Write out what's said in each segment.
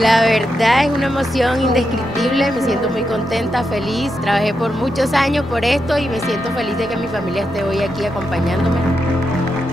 verdad es una emoción indescriptible, me siento muy contenta, feliz. Trabajé por muchos años por esto y me siento feliz de que mi familia esté hoy aquí acompañándome.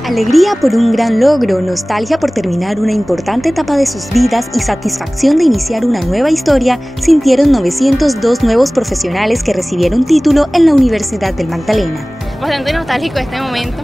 Alegría por un gran logro, nostalgia por terminar una importante etapa de sus vidas y satisfacción de iniciar una nueva historia sintieron 902 nuevos profesionales que recibieron título en la Universidad del Magdalena. Bastante nostálgico este momento,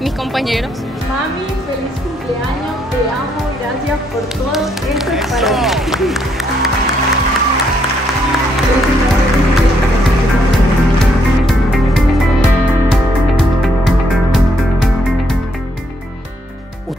mis compañeros. Mami, feliz cumpleaños, te amo, gracias por todo,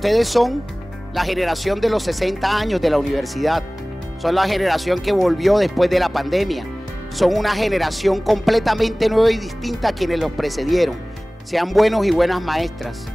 Ustedes son la generación de los 60 años de la universidad. Son la generación que volvió después de la pandemia. Son una generación completamente nueva y distinta a quienes los precedieron. Sean buenos y buenas maestras.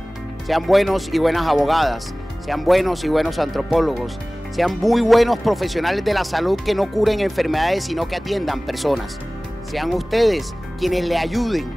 Sean buenos y buenas abogadas. Sean buenos y buenos antropólogos. Sean muy buenos profesionales de la salud que no curen enfermedades, sino que atiendan personas. Sean ustedes quienes le ayuden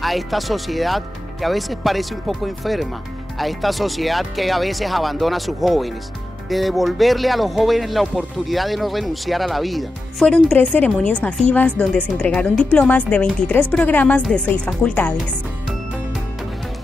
a esta sociedad que a veces parece un poco enferma, a esta sociedad que a veces abandona a sus jóvenes, de devolverle a los jóvenes la oportunidad de no renunciar a la vida. Fueron tres ceremonias masivas donde se entregaron diplomas de 23 programas de seis facultades.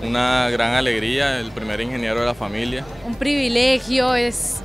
Una gran alegría, el primer ingeniero de la familia. Un privilegio, es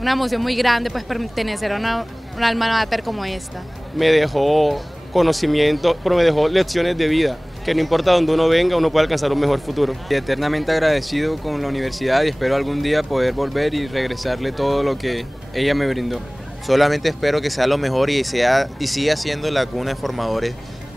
una emoción muy grande pues pertenecer a una, una alma mater como esta. Me dejó conocimiento, pero me dejó lecciones de vida que no importa dónde uno venga, uno puede alcanzar un mejor futuro. Y eternamente agradecido con la universidad y espero algún día poder volver y regresarle todo lo que ella me brindó. Solamente espero que sea lo mejor y, sea, y siga siendo la cuna de formadores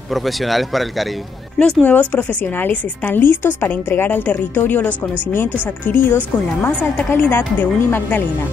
profesionales para el Caribe. Los nuevos profesionales están listos para entregar al territorio los conocimientos adquiridos con la más alta calidad de Unimagdalena.